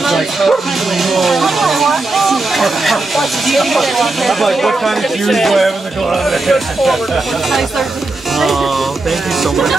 I'm like, what kind of shoes do I have in the closet? Oh, thank you so much.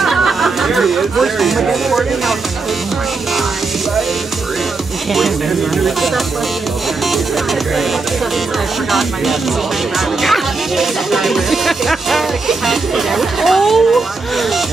Oh,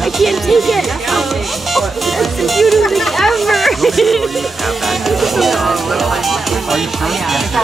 I can't take it. That's the cutest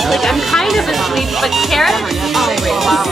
like I'm kind of asleep, but Karen. Oh wow!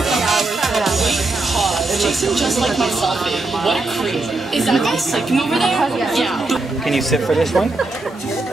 Jason just like my selfie. What a creep. Is that guy sleeping over there? Yeah. Can you sit for this one?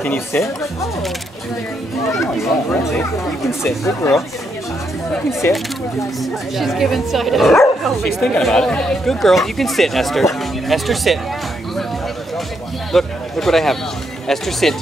Can you sit? Oh, yeah, that's it. You can sit. Good girl. You can sit. She's giving side. She's thinking about it. Good girl. You can sit, Esther. Esther, sit. Look, look what I have. Esther, sit.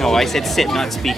No, I said sit, not speak.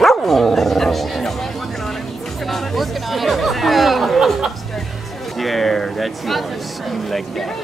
There, that's yours. You like that?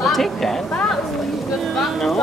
I'll take that. No.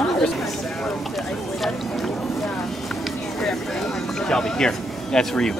Shelby, here. That's for you.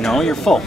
No, you're full.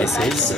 Kisses.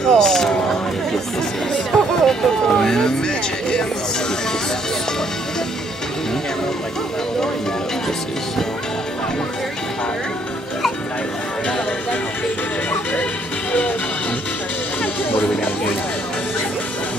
What are we gonna do now?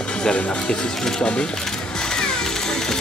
Is that enough kisses for Shelby? Is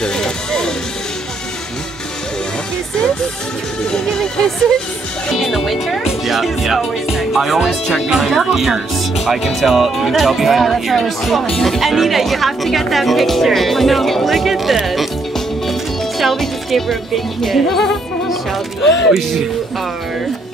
that enough? Hmm? Kisses? You giving kisses? In the winter? Yeah, yeah. I always check behind your ears. I can tell. You can tell behind your ears. Anita, you have to get that picture. No, look at this. Shelby just gave her a big kiss. Shelby, you are.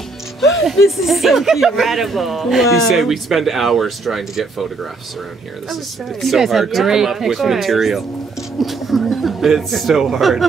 This is so incredible. You say we spend hours trying to get photographs around here. This is it's so hard to come up with material. it's so hard.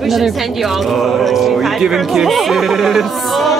We should send you all the photos Oh, we've you're giving from- kisses. Oh,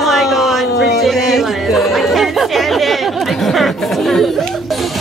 Oh my ridiculous. I can't stand it. I can't stand it.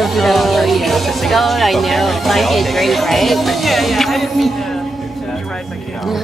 Oh, yeah. God, I know. Like it great, right? Yeah, yeah, I didn't mean to, to ride my camera.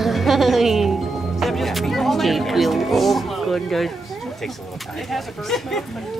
Thank you. Oh, goodness. It takes a little time. It has a bird smell, but it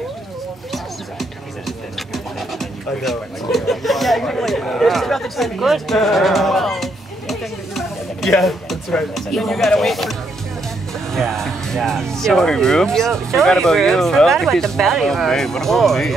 I know. it's about the time you use it. Yeah, that's right. Then you gotta wait for Yeah, yeah. Sorry, Rubes. Sorry, Forgot about you. Rubes. Forgot about the belly rub. what about oh, me?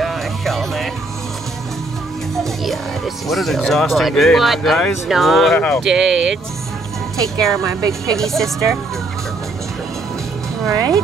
Yeah, this is What an so exhausting good. day, huh, What guys? a long Wow. day. It's take care of my big piggy sister. All right.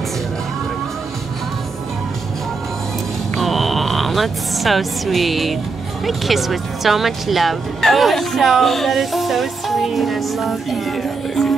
Oh, that's so sweet. I kiss with so much love. Oh, Michelle, that is so sweet. I love you. Yeah,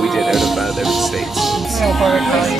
we did out of uh, the states.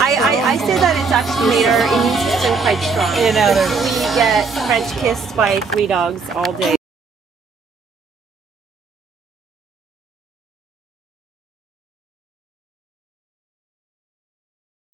I, I, I say that it's actually made our immune system quite strong. You know, we get French kissed by three dogs all day.